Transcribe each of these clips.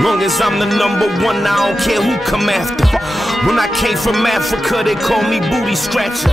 Long as I'm the number one, I don't care who come after. When I came from Africa, they call me booty scratcher.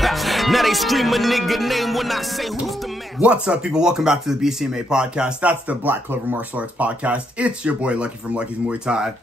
Now they scream a nigga name when I say who's the man. What's up, people? Welcome back to the BCMA podcast. That's the Black Clover Martial Arts podcast. It's your boy Lucky from Lucky's Muay Thai.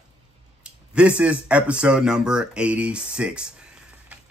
This is episode number 86.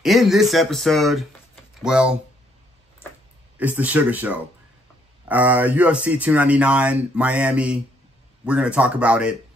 In this episode, well, it's the Suga Show. Uh, UFC 299, Miami. We're going to talk about it.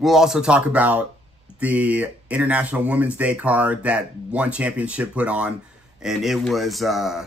We'll also talk about the International Women's Day card that One Championship put on, and it was uh,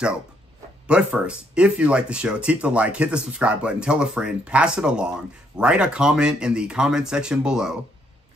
dope. But first, if you like the show, keep the like, hit the subscribe button, tell a friend, pass it along, write a comment in the comment section below.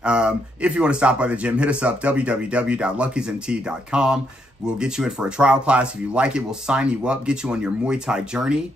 Um, if you want to stop by the gym, hit us up, www.luckysmt.com. We'll get you in for a trial class. If you like it, we'll sign you up, get you on your Muay Thai journey.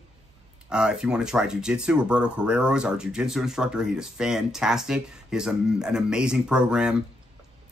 Uh, if you want to try Jiu-Jitsu, Roberto Carrero is our Jiu-Jitsu instructor. He is fantastic. He has a, an amazing program.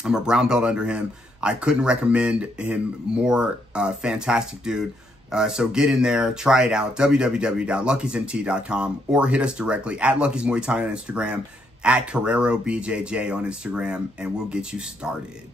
I'm a brown belt under him. I couldn't recommend him more. Uh, fantastic dude. Uh, so get in there, try it out, www.luckysmt.com, or hit us directly at Lucky's Muay Thai on Instagram, at Carrero BJJ on Instagram, and we'll get you started.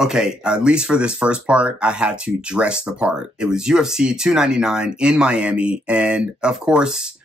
Okay, at least for this first part, I had to dress the part. It was UFC 299 in Miami, and of course,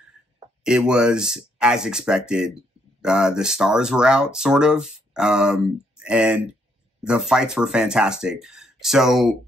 it was as expected. Uh, the stars were out, sort of, um, and the fights were fantastic. So,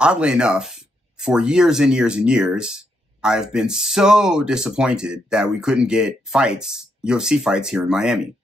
oddly enough, for years and years and years, I've been so disappointed that we couldn't get fights, UFC fights here in Miami.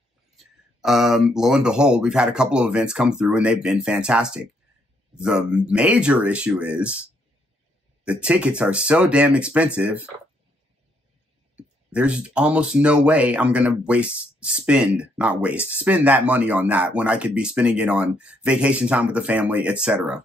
Um, lo and behold, we've had a couple of events come through and they've been fantastic. The major issue is the tickets are so damn expensive. There's almost no way I'm going to waste, spend, not waste, spend that money on that when I could be spending it on vacation time with the family, etc.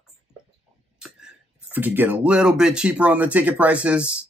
If we could get a little bit cheaper on the ticket prices,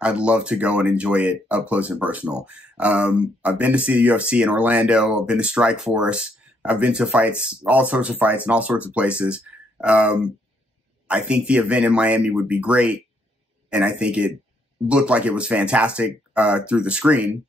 I'd love to go and enjoy it up close and personal. Um, I've been to see the UFC in Orlando. I've been to Strikeforce. I've been to fights, all sorts of fights in all sorts of places. Um, I think the event in Miami would be great. And I think it looked like it was fantastic, uh, through the screen.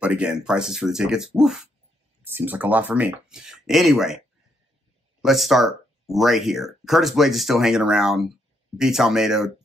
But again, prices for the tickets, woof, seems like a lot for me. Anyway, let's start right here. Curtis Blaydes is still hanging around, beats Almeida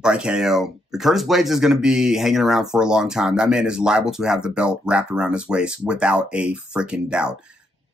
by KO. But Curtis Blaydes is going to be hanging around for a long time. That man is liable to have the belt wrapped around his waist without a freaking doubt.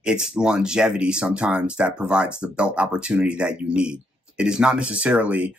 It's longevity sometimes that provides the belt opportunity that you need. It is not necessarily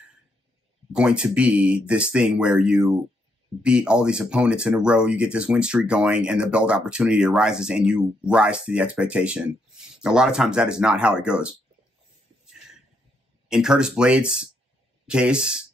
going to be this thing where you beat all these opponents in a row, you get this win streak going, and the belt opportunity arises and you rise to the expectation. A lot of times that is not how it goes. In Curtis Blaydes' case,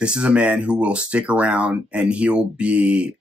this is a man who will stick around and he'll be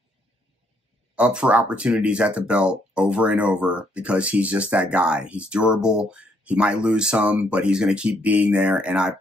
up for opportunities at the belt over and over because he's just that guy. He's durable. He might lose some, but he's going to keep being there. And I,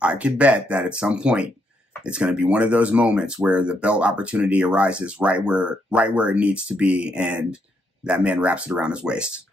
I could bet that at some point it's going to be one of those moments where the belt opportunity arises right where, right where it needs to be. And that man wraps it around his waist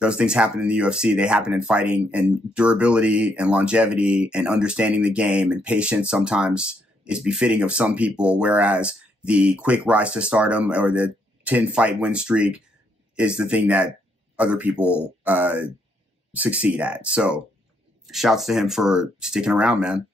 those things happen in the UFC. They happen in fighting and durability and longevity and understanding the game and patience sometimes is befitting of some people. Whereas the quick rise to stardom or the 10 fight win streak is the thing that other people, uh, succeed at. So shouts to him for sticking around, man.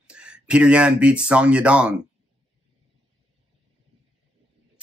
Peter Yan beats Song Yadong.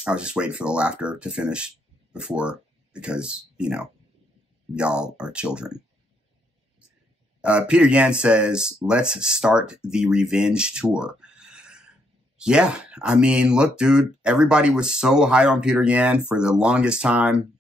I was just waiting for the laughter to finish before because, you know, y'all are children. Uh, Peter Yan says, let's start the revenge tour. Yeah, I mean, look, dude, everybody was so high on Peter Yan for the longest time.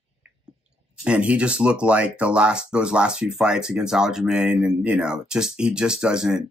And he just looked like the last, those last few fights against Aljamain and, you know, just, he just doesn't,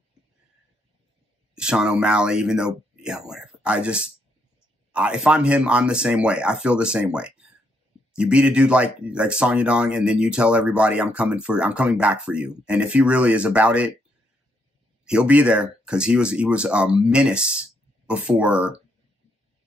Sean O'Malley, even though, yeah, whatever. I just, I, if I'm him, I'm the same way. I feel the same way you beat a dude like like Song Dong, and then you tell everybody I'm coming for I'm coming back for you. And if he really is about it, he'll be there because he was he was a menace before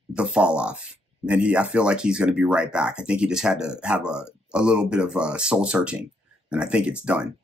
the fall off. And he I feel like he's going to be right back. I think he just had to have a a little bit of uh, soul searching, and I think it's done.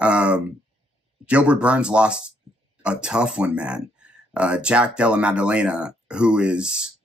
Um, Gilbert Burns lost a tough one, man. Uh, Jack Della Maddalena, who is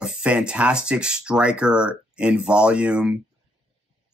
a fantastic striker in volume,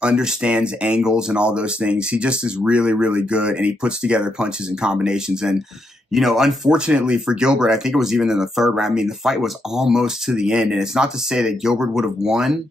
understands angles and all those things. He just is really, really good and he puts together punches and combinations. And, you know, unfortunately for Gilbert, I think it was even in the third round. I mean, the fight was almost to the end. And it's not to say that Gilbert would have won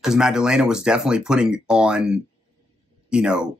because Maddalena was definitely putting on, you know,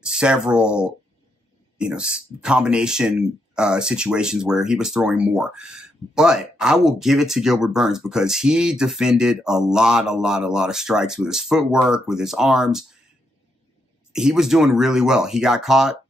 several, you know, combination uh, situations where he was throwing more. But I will give it to Gilbert Burns because he defended a lot, a lot, a lot of strikes with his footwork, with his arms. He was doing really well. He got caught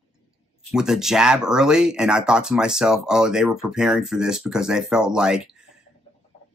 with a jab early, and I thought to myself, oh, they were preparing for this because they felt like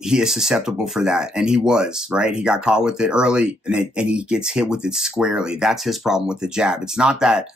he is susceptible for that. And he was, right? He got caught with it early and, it, and he gets hit with it squarely. That's his problem with the jab. It's not that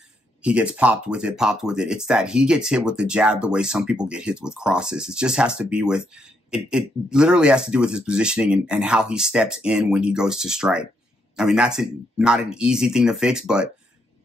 he gets popped with it, popped with it. It's that he gets hit with the jab the way some people get hit with crosses. It just has to be with it, it literally has to do with his positioning and, and how he steps in when he goes to strike. I mean, that's a, not an easy thing to fix, but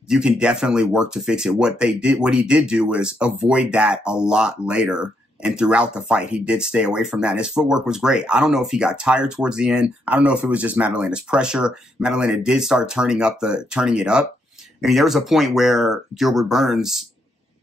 you can definitely work to fix it. What they did, what he did do was avoid that a lot later. And throughout the fight, he did stay away from that. His footwork was great. I don't know if he got tired towards the end. I don't know if it was just Maddalena's pressure. Maddalena did start turning up the, turning it up I mean, there was a point where Gilbert Burns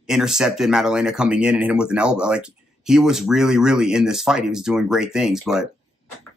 intercepted Maddalena coming in and hit him with an elbow. Like he was really, really in this fight. He was doing great things, but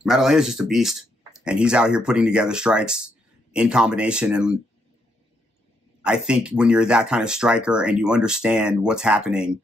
Maddalena is just a beast, and he's out here putting together strikes in combination. And I think when you're that kind of striker and you understand what's happening,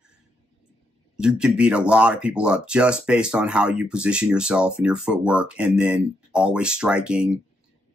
you can beat a lot of people up just based on how you position yourself and your footwork, and then always striking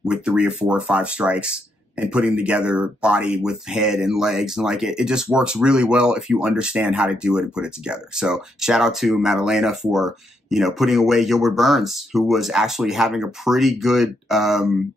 with three or four or five strikes and putting together body with head and legs and like it, it just works really well if you understand how to do it and put it together. So shout out to Maddalena for, you know, putting away Gilbert Burns, who was actually having a pretty good um,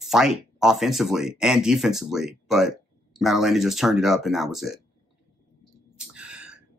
fight offensively and defensively, but Maddalena just turned it up and that was it.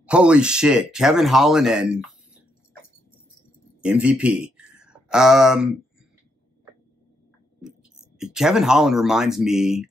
Holy shit. Kevin Holland and MVP. Um, Kevin Holland reminds me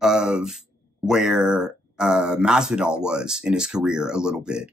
of where uh, Masvidal was in his career a little bit.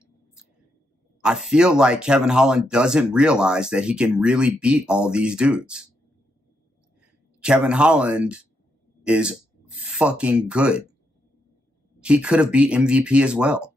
I feel like Kevin Holland doesn't realize that he can really beat all these dudes. Kevin Holland is fucking good. He could have beat MVP as well.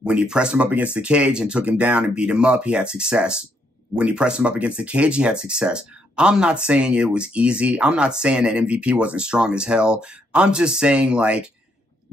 When he pressed him up against the cage and took him down and beat him up, he had success. When he pressed him up against the cage, he had success. I'm not saying it was easy. I'm not saying that MVP wasn't strong as hell. I'm just saying like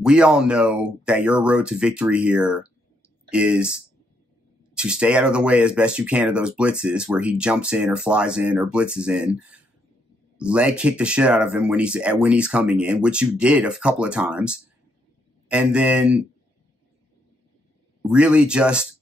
we all know that your road to victory here is to stay out of the way as best you can of those blitzes where he jumps in or flies in or blitzes in. Leg kick the shit out of him when he's when he's coming in, which you did a couple of times, and then really just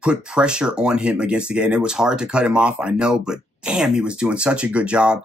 put pressure on him against the game. It was hard to cut him off, I know, but damn, he was doing such a good job,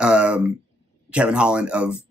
um, Kevin Holland, of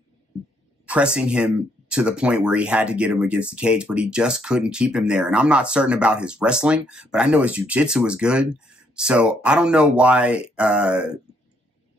pressing him to the point where he had to get him against the cage, but he just couldn't keep him there. And I'm not certain about his wrestling, but I know his jujitsu was good. So I don't know why uh,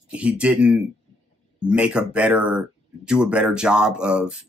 he didn't make a better, do a better job of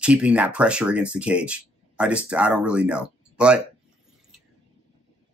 keeping that pressure against the cage. I just, I don't really know. But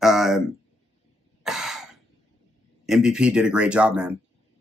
um, MVP did a great job, man.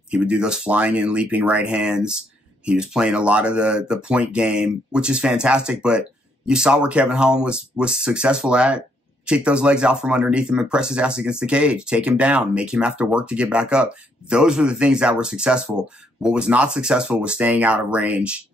He would do those flying and leaping right hands. He was playing a lot of the the point game, which is fantastic. But you saw where Kevin Holland was was successful at. Kick those legs out from underneath him and press his ass against the cage. Take him down. Make him have to work to get back up. Those were the things that were successful. What was not successful was staying out of range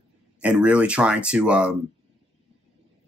and really trying to um,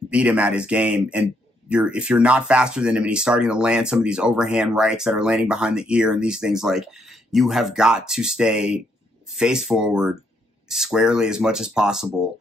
beat him at his game and you're if you're not faster than him and he's starting to land some of these overhand rights that are landing behind the ear and these things like you have got to stay face forward squarely as much as possible.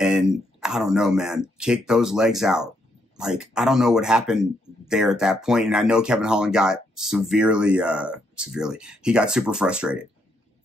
And I don't know man kick those legs out. Like I don't know what happened there at that point. And I know Kevin Holland got severely uh severely he got super frustrated.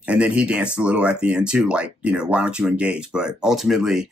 And then he danced a little at the end too like you know why don't you engage? But ultimately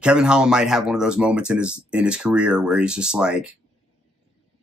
Kevin Holland might have one of those moments in his in his career where he's just like,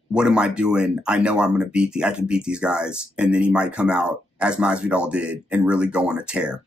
"What am I doing? I know I'm going to beat the I can beat these guys," and then he might come out as Masvidal did and really go on a tear.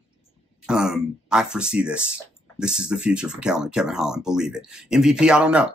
Um, I foresee this. This is the future for Kevin Kevin Holland. Believe it. MVP, I don't know.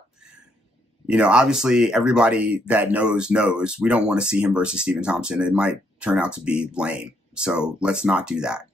you know, obviously everybody that knows knows we don't want to see him versus Stephen Thompson. It might turn out to be lame. So let's not do that.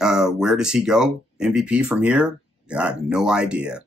Uh, where does he go? MVP from here? I have no idea.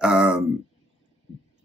Um,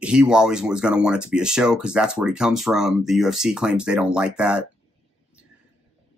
he always was going to want it to be a show because that's where he comes from. The UFC claims they don't like that.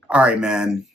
All right, man.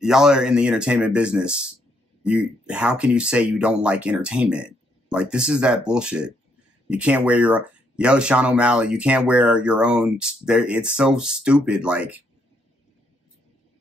Y'all are in the entertainment business. You, how can you say you don't like entertainment? Like this is that bullshit. You can't wear your yo Sean O'Malley. You can't wear your own. There, it's so stupid. Like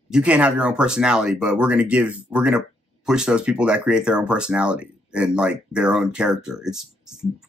you can't have your own personality, but we're gonna give we're gonna push those people that create their own personality and like their own character. It's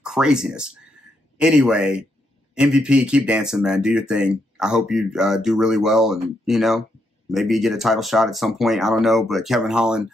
craziness. Anyway, MVP, keep dancing, man. Do your thing. I hope you uh, do really well, and you know maybe get a title shot at some point. I don't know, but Kevin Holland,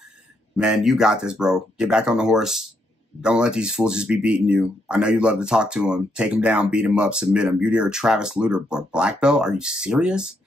man, you got this, bro. Get back on the horse. Don't let these fools just be beating you. I know you love to talk to them. Take them down, beat them up, submit them. You dare Travis Lutter, black belt? Are you serious?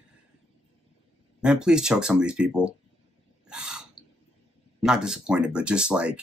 Man, please choke some of these people. Not disappointed, but just like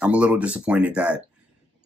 I'm a little disappointed that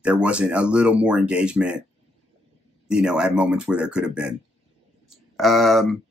there wasn't a little more engagement, you know, at moments where there could have been. Um,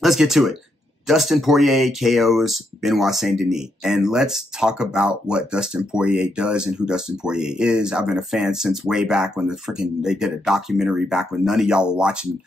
let's get to it. Dustin Poirier KOs Benoit Saint Denis. And let's talk about what Dustin Poirier does and who Dustin Poirier is. I've been a fan since way back when the freaking they did a documentary back when none of y'all were watching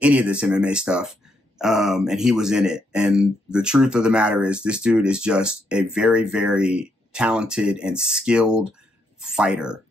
any of this MMA stuff. Um, and he was in it. And the truth of the matter is this dude is just a very, very talented and skilled fighter.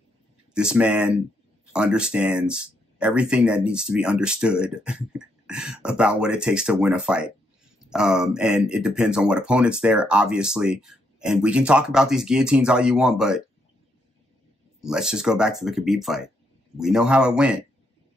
This man understands everything that needs to be understood about what it takes to win a fight. Um, and it depends on what opponent's there, obviously. And we can talk about these guillotines all you want, but let's just go back to the Khabib fight. We know how it went,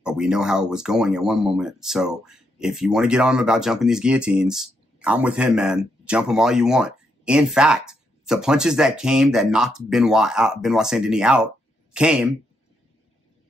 but we know how it was going at one moment. So if you want to get on him about jumping these guillotines, I'm with him, man. Jump him all you want. In fact, the punches that came that knocked Benoit out, Benoit Saint Denis out came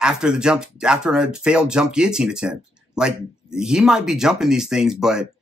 after the jump, after a failed jump guillotine attempt. Like he might be jumping these things, but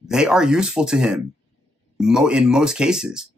they are useful to him mo- in most cases.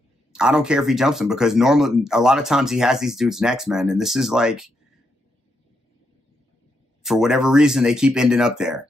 I don't care if he jumps them because normally, a lot of times he has these dudes next, man. And this is like, for whatever reason, they keep ending up there.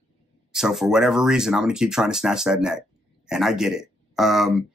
So for whatever reason, I'm going to keep trying to snatch that neck. And I get it. Um,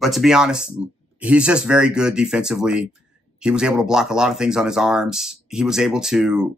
but to be honest, he's just very good defensively. He was able to block a lot of things on his arms. He was able to,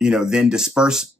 you know, then disperse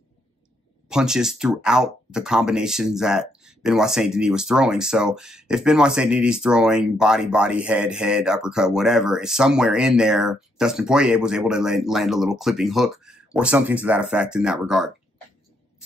punches throughout the combinations that Benoit Saint Denis was throwing. So if Benoit Saint Denis is throwing body, body, head, head, uppercut, whatever, it's somewhere in there, Dustin Poirier was able to land, land a little clipping hook or something to that effect in that regard.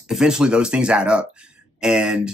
Eventually, those things add up. And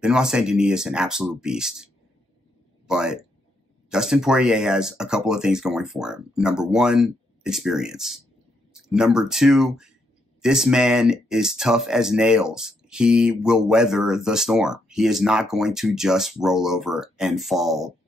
Benoit Saint Denis is an absolute beast. But Dustin Poirier has a couple of things going for him. Number one, experience. Number two, this man is tough as nails he will weather the storm. He is not going to just roll over and fall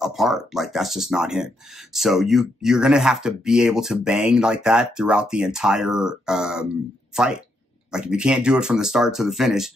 apart. Like that's just not him. So you you're gonna have to be able to bang like that throughout the entire um, fight. Like if you can't do it from the start to the finish,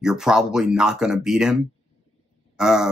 you're probably not gonna beat him. Uh,